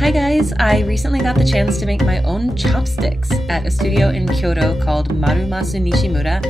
Hi guys, I recently got the chance to make my own chopsticks at a studio in Kyoto called Marumasu Nishimura,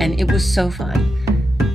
and it was so fun.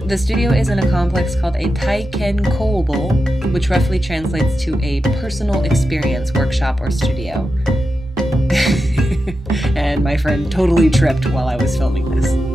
The studio is in a complex called a Taiken Kobo, which roughly translates to a personal experience workshop or studio. and my friend totally tripped while I was filming this.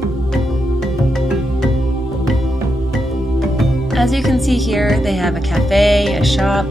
As you can see here, they have a cafe, a shop,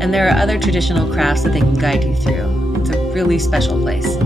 and there are other traditional crafts that they can guide you through. It's a really special place.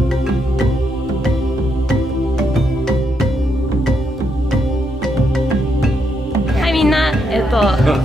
はいみんな、えっと、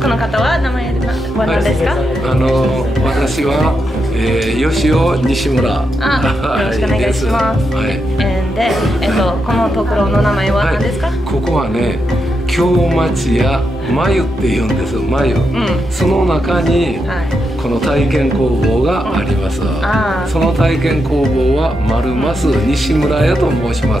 この方は名前は何ですか、あの私は、えー、吉尾西村あよろしくお願いしますはい、えーで、えっと、このところの名前ははい何ですか、ここはね 京町屋眉って言うんです眉、ん。その中にはい。この体験工房があります、あーその体験工房は丸増西村屋と申しま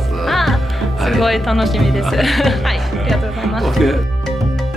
す、あーすごい楽しみです。はい、ありがとうございます。OK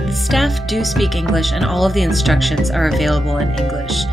The staff do speak English, and all of the instructions are available in English.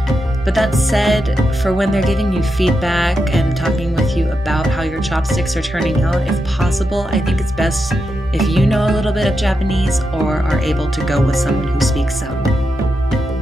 But that said, for when they're giving you feedback and talking with you about how your chopsticks are turning out, if possible, I think it's best if you know a little bit of Japanese or are able to go with someone who speaks some.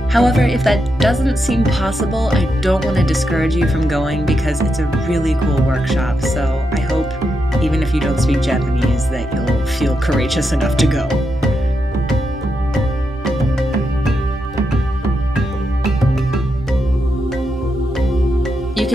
However, if that doesn't seem possible, I don't want to discourage you from going because it's a really cool workshop. So I hope, even if you don't speak Japanese, that you'll feel courageous enough to go.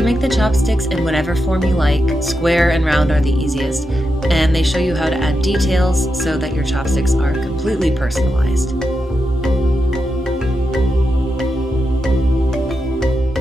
Can make the chopsticks in whatever form you like. Square and round are the easiest, and they show you how to add details so that your chopsticks are completely personalized.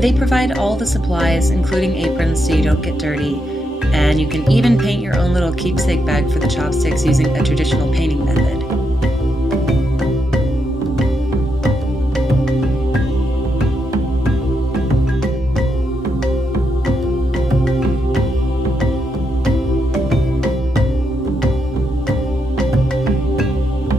They provide all the supplies, including aprons so you don't get dirty, and you can even paint your own little keepsake bag for the chopsticks using a traditional painting method.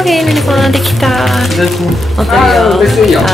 OK 皆さんできた持ってるよは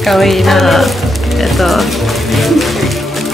いかわいいなえっと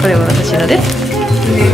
これは私のです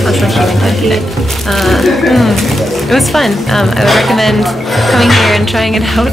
朝日みたいであーうん It was fun um, I would recommend coming here and trying it out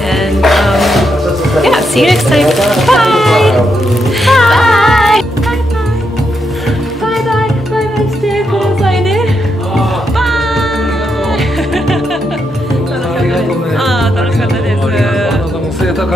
and um, yeah see you next time bye bye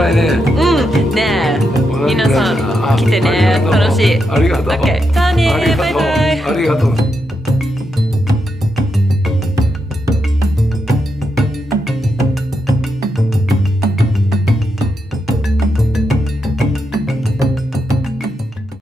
いね。うん。ねえ。皆さん来てね。楽しい。ありがとう。OK バイバイ。ありがとう